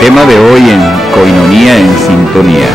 tema de hoy en Coinonía en Sintonía.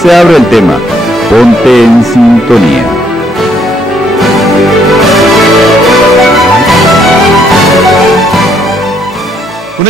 Se abre el tema, ponte en sintonía.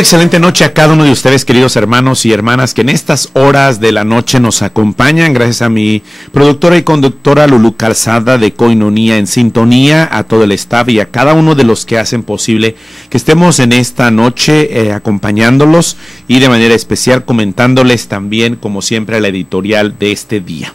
Excelente noche a cada uno de ustedes, queridos hermanos y hermanas, que en estas horas de la noche nos acompañan. Gracias a mi productora y conductora Lulu Calzada de Coinonía en Sintonía, a todo el staff y a cada uno de los que hacen posible que estemos en esta noche eh, acompañándolos y de manera especial comentándoles también, como siempre, la editorial de este día.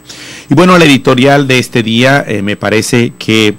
Y bueno, la editorial de este día eh, me parece que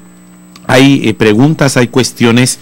hay eh, preguntas, hay cuestiones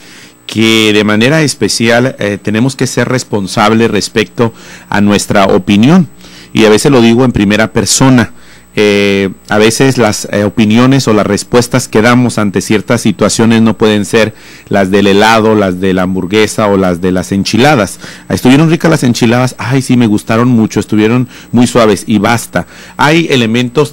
que de manera especial eh, tenemos que ser responsables respecto a nuestra opinión. Y a veces lo digo en primera persona. Eh, a veces las eh, opiniones o las respuestas que damos ante ciertas situaciones no pueden ser las del helado, las de la hamburguesa o las de las enchiladas. Estuvieron ricas las enchiladas, ay sí, me gustaron mucho, estuvieron muy suaves y basta. Hay elementos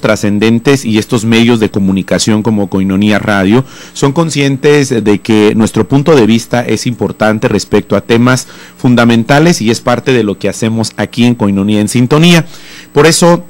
trascendentes y estos medios de comunicación como Coinonía Radio son conscientes de que nuestro punto de vista es importante respecto a temas fundamentales y es parte de lo que hacemos aquí en Coinonía en Sintonía. Por eso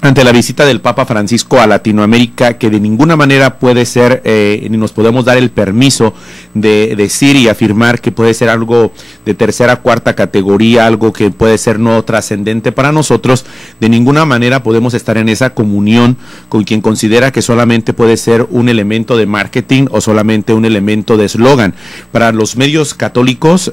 ante la visita del Papa Francisco a Latinoamérica, que de ninguna manera puede ser, eh, ni nos podemos dar el permiso de decir y afirmar que puede ser algo de tercera, cuarta categoría, algo que puede ser no trascendente para nosotros, de ninguna manera podemos estar en esa comunión con quien considera que solamente puede ser un elemento de marketing o solamente un elemento de eslogan. Para los medios católicos,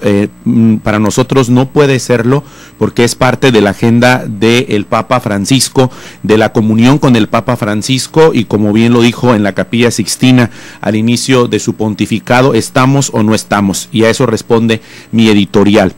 eh, mm, para nosotros no puede serlo porque es parte de la agenda del Papa Francisco de la comunión con el Papa Francisco y como bien lo dijo en la capilla Sixtina al inicio de su pontificado, estamos o no estamos. Y a eso responde mi editorial.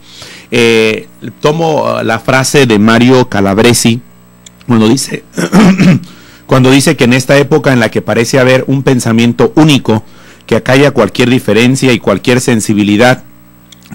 Eh, tomo uh, la frase de Mario Calabresi cuando dice, cuando dice que en esta época en la que parece haber un pensamiento único que acalla cualquier diferencia y cualquier sensibilidad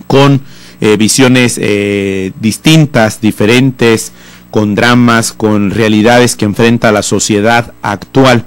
con eh, visiones eh, distintas, diferentes, con dramas, con realidades que enfrenta la sociedad actual.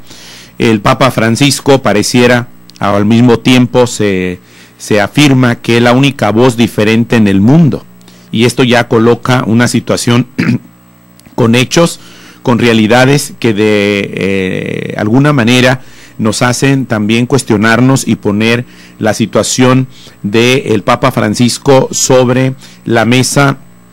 El Papa Francisco pareciera, al mismo tiempo se, se afirma que es la única voz diferente en el mundo. Y esto ya coloca una situación con hechos, con realidades que de eh, alguna manera nos hacen también cuestionarnos y poner la situación del Papa Francisco sobre la mesa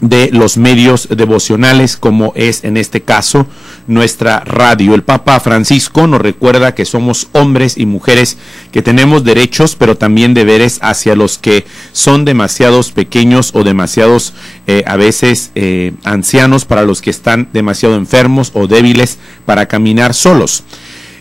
de los medios devocionales como es en este caso nuestra radio. El Papa Francisco nos recuerda que somos hombres y mujeres que tenemos derechos pero también deberes hacia los que son demasiados pequeños o demasiados eh, a veces eh, ancianos para los que están demasiado enfermos o débiles para caminar solos.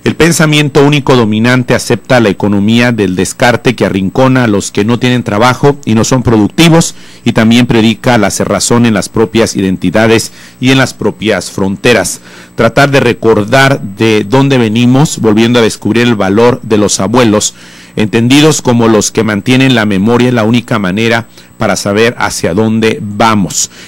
El pensamiento único dominante acepta la economía del descarte que arrincona a los que no tienen trabajo y no son productivos y también predica la cerrazón en las propias identidades y en las propias fronteras. Tratar de recordar de dónde venimos, volviendo a descubrir el valor de los abuelos, entendidos como los que mantienen la memoria la única manera para saber hacia dónde vamos.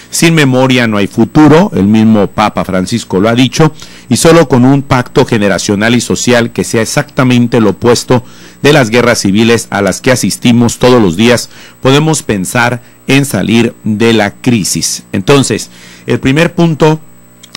Sin memoria no hay futuro, el mismo Papa Francisco lo ha dicho, y solo con un pacto generacional y social que sea exactamente lo opuesto de las guerras civiles a las que asistimos todos los días, podemos pensar en salir de la crisis. Entonces, el primer punto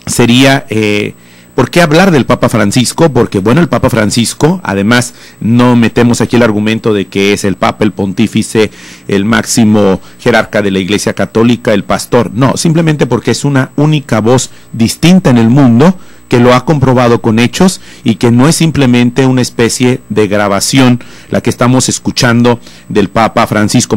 sería... Eh, ¿Por qué hablar del Papa Francisco? Porque, bueno, el Papa Francisco, además, no metemos aquí el argumento de que es el Papa, el pontífice, el máximo jerarca de la Iglesia Católica, el pastor. No, simplemente porque es una única voz distinta en el mundo que lo ha comprobado con hechos y que no es simplemente una especie de grabación la que estamos escuchando del Papa Francisco.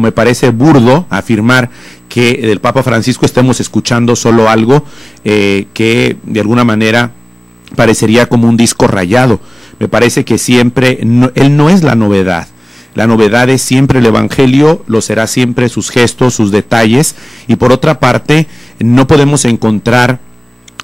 Me parece burdo afirmar que del Papa Francisco estemos escuchando solo algo eh, que de alguna manera parecería como un disco rayado. Me parece que siempre, Él no es la novedad. La novedad es siempre el Evangelio, lo será siempre sus gestos, sus detalles, y por otra parte, no podemos encontrar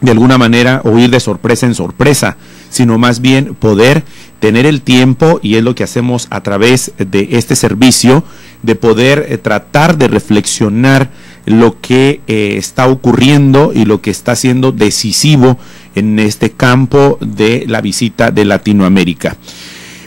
de alguna manera o ir de sorpresa en sorpresa, sino más bien poder tener el tiempo, y es lo que hacemos a través de este servicio, de poder eh, tratar de reflexionar lo que eh, está ocurriendo y lo que está siendo decisivo en este campo de la visita de Latinoamérica.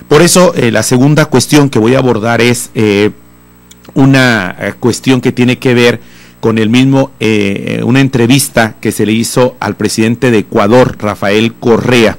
Por eso eh, la segunda cuestión que voy a abordar es una cuestión que tiene que ver con el mismo, eh, una entrevista que se le hizo al presidente de Ecuador, Rafael Correa.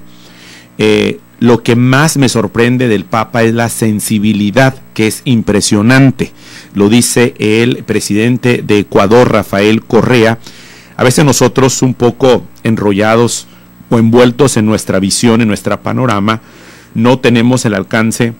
Eh, lo que más me sorprende del Papa es la sensibilidad, que es impresionante. Lo dice el presidente de Ecuador, Rafael Correa. A veces nosotros un poco enrollados o envueltos en nuestra visión, en nuestra panorama, no tenemos el alcance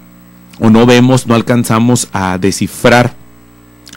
o no vemos, no alcanzamos a descifrar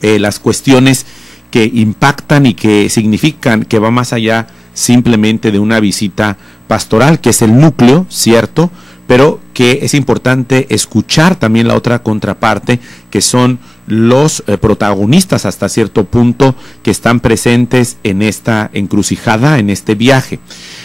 eh, las cuestiones que impactan y que significan que va más allá simplemente de una visita pastoral, que es el núcleo, cierto, pero que es importante escuchar también la otra contraparte, que son los eh, protagonistas hasta cierto punto que están presentes en esta encrucijada, en este viaje.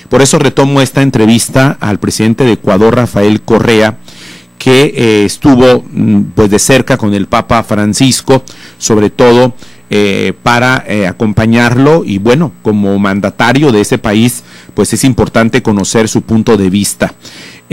Por eso retomo esta entrevista al presidente de Ecuador, Rafael Correa, que eh, estuvo mm, pues de cerca con el Papa Francisco, sobre todo eh, para eh, acompañarlo y bueno, como mandatario de ese país, pues es importante conocer su punto de vista.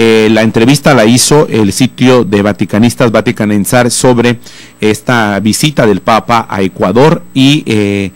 Eh, la entrevista la hizo el sitio de Vaticanistas Vaticanensar sobre esta visita del Papa a Ecuador y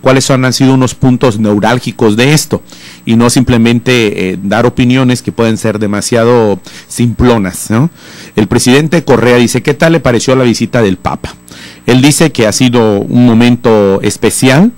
cuáles han sido unos puntos neurálgicos de esto y no simplemente dar opiniones que pueden ser demasiado simplonas. El presidente Correa dice, ¿qué tal le pareció la visita del Papa? Él dice que ha sido un momento especial,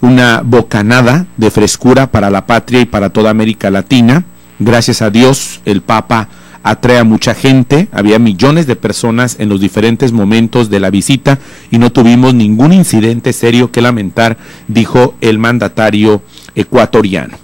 una bocanada de frescura para la patria y para toda América Latina. Gracias a Dios, el Papa atrae a mucha gente, había millones de personas en los diferentes momentos de la visita y no tuvimos ningún incidente serio que lamentar, dijo el mandatario ecuatoriano.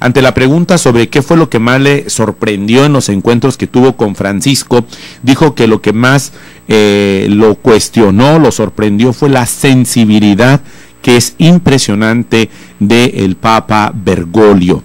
Ante la pregunta sobre qué fue lo que más le sorprendió en los encuentros que tuvo con Francisco, dijo que lo que más eh, lo cuestionó, lo sorprendió fue la sensibilidad que es impresionante del Papa Bergoglio.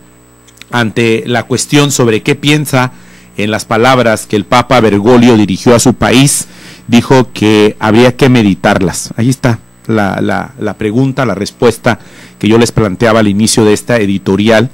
Ante la cuestión sobre qué piensa en las palabras que el Papa Bergoglio dirigió a su país, dijo que habría que meditarlas. Ahí está la, la pregunta, la respuesta que yo les planteaba al inicio de esta editorial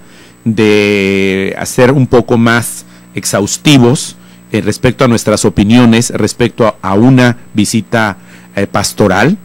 de hacer un poco más exhaustivos eh, respecto a nuestras opiniones, respecto a, una visita eh, pastoral,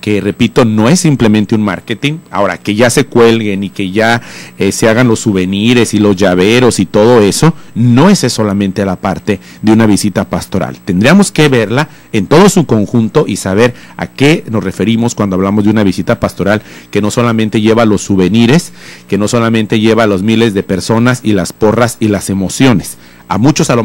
que repito, no es simplemente un marketing. Ahora, que ya se cuelguen y que ya eh, se hagan los souvenirs y los llaveros y todo eso, no es solamente la parte de una visita pastoral. Tendríamos que verla en todo su conjunto y saber a qué nos referimos cuando hablamos de una visita pastoral que no solamente lleva los souvenirs, que no solamente lleva a los miles de personas y las porras y las emociones. A muchos a lo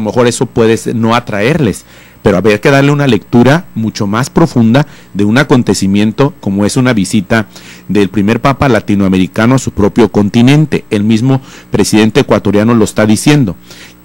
mejor eso puede no atraerles, pero habría que darle una lectura mucho más profunda de un acontecimiento como es una visita del primer papa latinoamericano a su propio continente. El mismo presidente ecuatoriano lo está diciendo,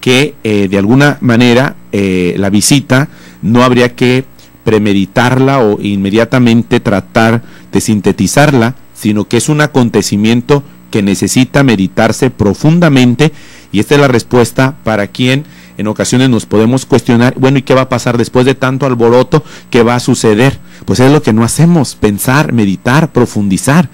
que eh, de alguna manera eh, la visita no habría que premeditarla o inmediatamente tratar de sintetizarla, sino que es un acontecimiento que necesita meditarse profundamente y esta es la respuesta para quien en ocasiones nos podemos cuestionar, bueno, ¿y qué va a pasar después de tanto alboroto? ¿Qué va a suceder? Pues es lo que no hacemos, pensar, meditar, profundizar.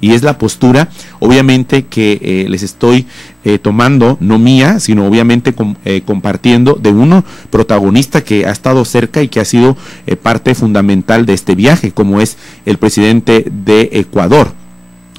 Y es la postura, obviamente, que eh, les estoy eh, tomando, no mía, sino obviamente eh, compartiendo de uno protagonista que ha estado cerca y que ha sido parte fundamental de este viaje, como es el presidente de Ecuador.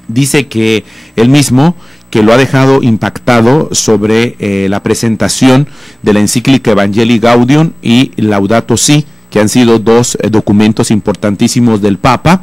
Dice que él mismo que lo ha dejado impactado sobre eh, la presentación de la encíclica Evangelii Gaudium y Laudato Si, que han sido dos eh, documentos importantísimos del Papa,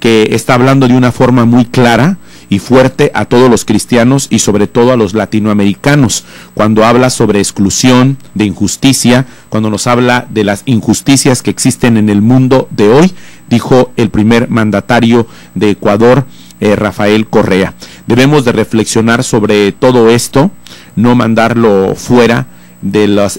que está hablando de una forma muy clara y fuerte a todos los cristianos y sobre todo a los latinoamericanos, cuando habla sobre exclusión, de injusticia, cuando nos habla de las injusticias que existen en el mundo de hoy, dijo el primer mandatario de Ecuador, eh, Rafael Correa. Debemos de reflexionar sobre todo esto, no mandarlo fuera de las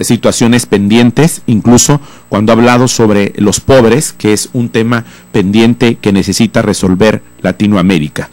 situaciones pendientes, incluso cuando ha hablado sobre los pobres, que es un tema pendiente que necesita resolver Latinoamérica.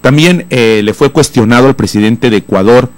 También eh, le fue cuestionado al presidente de Ecuador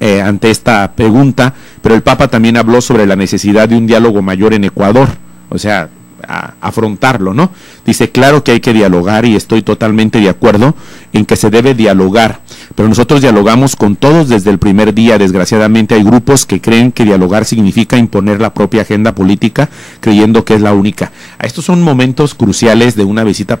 eh, ante esta pregunta, pero el Papa también habló sobre la necesidad de un diálogo mayor en Ecuador. O sea, afrontarlo, ¿no? Dice, claro que hay que dialogar y estoy totalmente de acuerdo en que se debe dialogar, pero nosotros dialogamos con todos desde el primer día. Desgraciadamente hay grupos que creen que dialogar significa imponer la propia agenda política, creyendo que es la única. Estos son momentos cruciales de una visita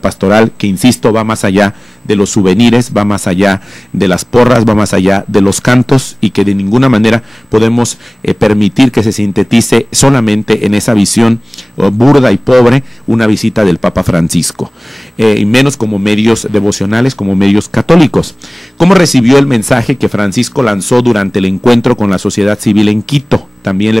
pastoral que, insisto, va más allá de los souvenirs, va más allá de las porras, va más allá de los cantos y que de ninguna manera podemos eh, permitir que se sintetice solamente en esa visión uh, burda y pobre una visita del Papa Francisco, eh, y menos como medios devocionales, como medios católicos. ¿Cómo recibió el mensaje que Francisco lanzó durante el encuentro con la sociedad civil en Quito? También le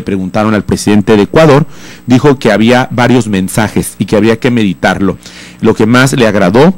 preguntaron al presidente de Ecuador, dijo que había varios mensajes y que había que meditarlo. Lo que más le agradó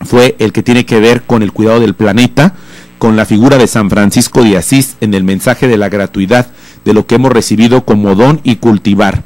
fue el que tiene que ver con el cuidado del planeta, con la figura de San Francisco de Asís en el mensaje de la gratuidad de lo que hemos recibido como don y cultivar.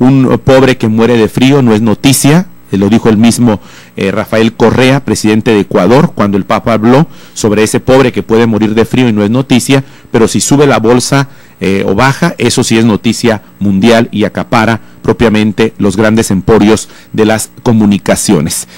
Un pobre que muere de frío no es noticia, eh, lo dijo el mismo eh, Rafael Correa, presidente de Ecuador, cuando el Papa habló sobre ese pobre que puede morir de frío y no es noticia, pero si sube la bolsa eh, o baja, eso sí es noticia mundial y acapara propiamente los grandes emporios de las comunicaciones.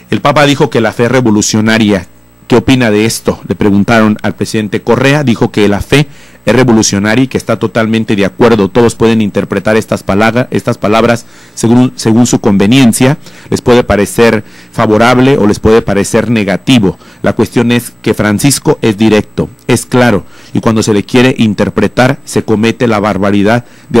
El Papa dijo que la fe revolucionaria, ¿qué opina de esto? Le preguntaron al presidente Correa, dijo que la fe es revolucionaria y que está totalmente de acuerdo. Todos pueden interpretar estas, palabras, estas palabras según, según su conveniencia. Les puede parecer favorable o les puede parecer negativo. La cuestión es que Francisco es directo, es claro, y cuando se le quiere interpretar se comete la barbaridad de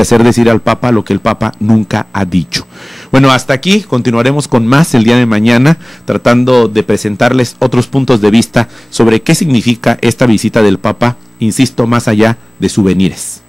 hacer decir al Papa lo que el Papa nunca ha dicho. Bueno, hasta aquí continuaremos con más el día de mañana, tratando de presentarles otros puntos de vista sobre qué significa esta visita del Papa insisto, más allá de souvenirs.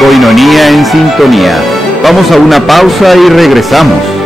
Coinonía en sintonía. Vamos a una pausa y regresamos.